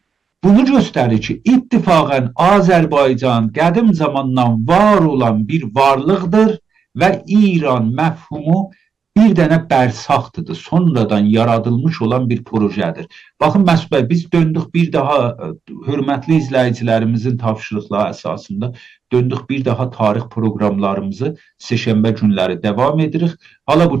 Bunu göstərir ki, ittifaqən Azərbaycan qədim zamandan var olan bir varlıqdır və İran məfhumu bir dənə bərsaxtıdır, sonradan yaradılmış olan bir projədir. Baxın Məsud bəy, biz döndük bir daha e, hörmətli izləyicilərimizin tapşırıqları əsasında döndük bir daha tarix proqramlarımızı seşənbə günləri davam edirik. Hala bu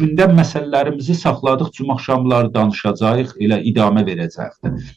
gündəm məsələlərimizi saxladıq, cümə axşamları danışacağıq, elə idamə verəcəkdir.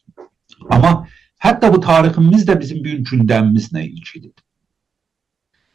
Amma hətta bu tariximiz də bizim bu gün gündəmimizlə ilgilidir.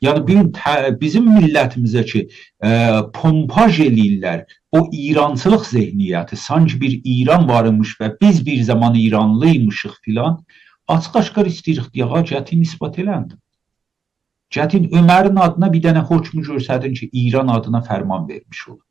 Yəni bir bizim millətimizə ki, ə, e, pompaj eləyirlər o İrançılıq zehniyyəti, sanki bir İran varmış və biz bir zaman İranlıymışıq filan, açıq-aşkar istəyirik deyə Cətin isbat eləndi. Cətin Ömərin adına bir dənə hökmü göstərdin ki, İran adına fərman vermiş olur.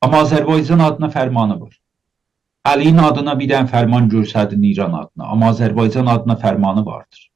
Amma Azərbaycan adına fərmanı var. Əliyin adına bir dənə fərman göstərdin İran adına, amma Azərbaycan adına fərmanı vardır.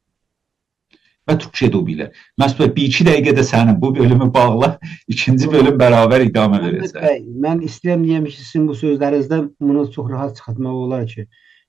Və türkçə də bilər. Məsələn, bir iki dəqiqə də sənin bu bölümü bağla, ikinci bölüm bərabər idamə verəcək. Mən istəyirəm deyəm ki, sizin bu sözlərinizdən bunu çox rahat çıxartmaq olar ki,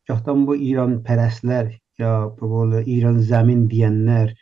gahdan bu İran pərəstlər ya böyle İran zəmin deyənlər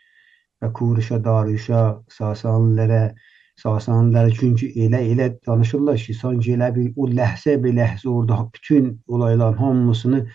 və Kuruşa, Darüşa, Sasanilərə, Sasanilərə çünki elə elə danışırlar ki, sanki elə bir o ləhzə bir ləhzə orada bütün olayların hamısını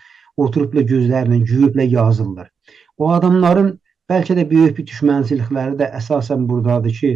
oturubla gözlərlə güyüblə yazırlar. O adamların bəlkə də böyük bir düşmənçilikləri də əsasən burdadır ki,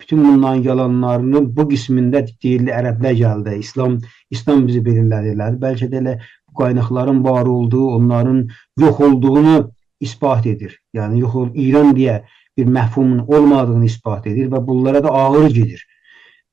bütün bunların yalanlarının bu qismində deyirli ərəblər gəldi. İslam İslam bizi belirlədilər. Bəlkə də elə qaynaqların var olduğu, onların yox olduğunu isbat edir. Yəni yox İran deyə bir məhfumun olmadığını isbat edir və bunlara da ağır gedir.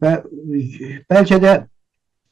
Və bəlkə də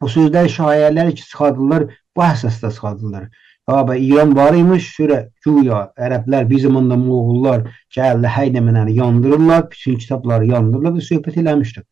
bu sözlər şayələr ki, çıxadırlar, bu əsasda çıxadırlar. Ha, İran var imiş, sonra güya ərəblər bir zamanda Moğollar gəldi, həynəmənəni yandırırlar, bütün kitabları yandırırlar və söhbət eləmişdir.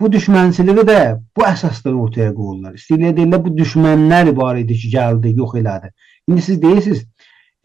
Bu düşmənçiliyi də bu əsasdan ortaya qoyurlar. İstəyirlər deyirlər, bu düşmənlər var idi ki, gəldi, yox elədi. İndi siz deyirsiniz,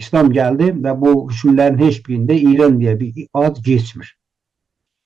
İslam gəldi və bu hökmlərin heç birində İran deyə bir ad geçmir.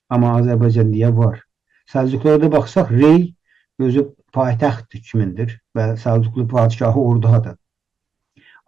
Amma Azərbaycan deyə var. Səlcuqlarda baxsaq, Rey özü paytaxt kimindir və Səlcuqlu padişahı oradadır.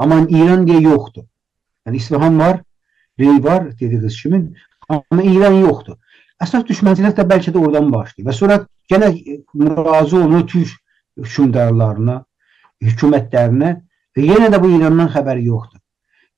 Amma İran deyə yoxdur. Yəni İsfahan var, Rey var dediniz kimin, amma İran yoxdur. Əsas düşmənçilik də bəlkə də oradan başlayır. Və sonra yenə razı olunur türk hökmdarlarına, hökumətlərinə və yenə də bu İrandan xəbəri yoxdur.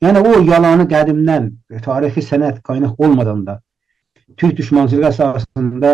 Yəni o yalanı qədimdən tarixi sənət qaynaq olmadan da türk düşmənçiliyi əsasında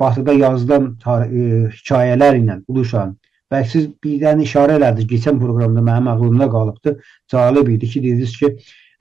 Batıda yazılan e, hekayələr ilə oluşan və siz bir dənə işarə elədiniz, keçən proqramda mənim ağlımda qalıbdı. Cəlib idi ki, dediniz ki,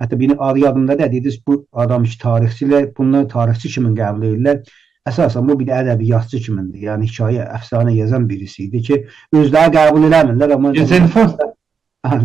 hətta bir adı yadımda da dediniz, bu adam ki, tarixçilər, bunları tarixçi kimi qəbul edirlər. Əsasən bu bir ədəbiyyatçı kimindir. Yəni hekayə, əfsanə yazan birisi idi ki, özləri qəbul eləmirlər, amma Gezenford.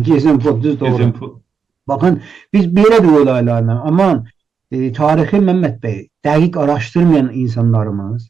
Gezenford düz doğru. Gezenford. Baxın, biz belə də olaylarla, aman e, tarixi Məmməd bəy dəqiq araşdırmayan insanlarımız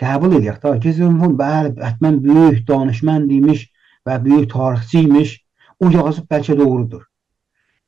qəbul edək da ki, Zümrün bəli, hətmən böyük danışmənd imiş və böyük tarixçi imiş. O yazıb bəlkə doğrudur.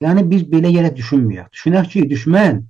Yəni biz belə yerə düşünməyək. Düşünək ki, düşmən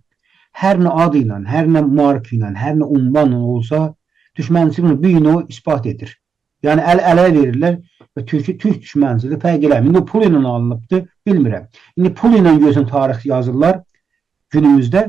hər nə adı ilə, hər nə mark ilə, hər nə ünvanla olsa, düşmənçi bunu bir gün o isbat edir. Yəni əl ələ verirlər və türk türk düşmənçiliyi fərq eləmir. İndi pul ilə alınıbdı, bilmirəm. İndi pul ilə gözün tarix yazırlar günümüzdə.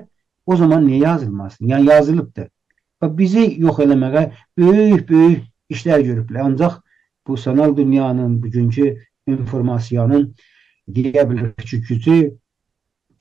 O zaman niyə yazılmasın? Yəni yazılıbdı və bizi yox eləməyə böyük-böyük işlər görüblər. Ancaq bu sanal dünyanın, bugünkü informasiyanın deyə bilirik ki, gücü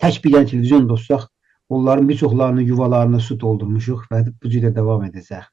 tək bir dənə televizyon dostsaq, onların bir çoxlarını yuvalarını su doldurmuşuq və bu cürə davam edəcək.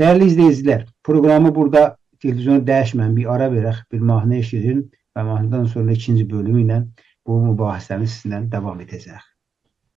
Dəyərli izləyicilər, proqramı burada televizyonu dəyişmən bir ara verək, bir mahnı eşidin və mahnıdan sonra ikinci bölümü ilə bu mübahisəni sizinlə davam edəcək.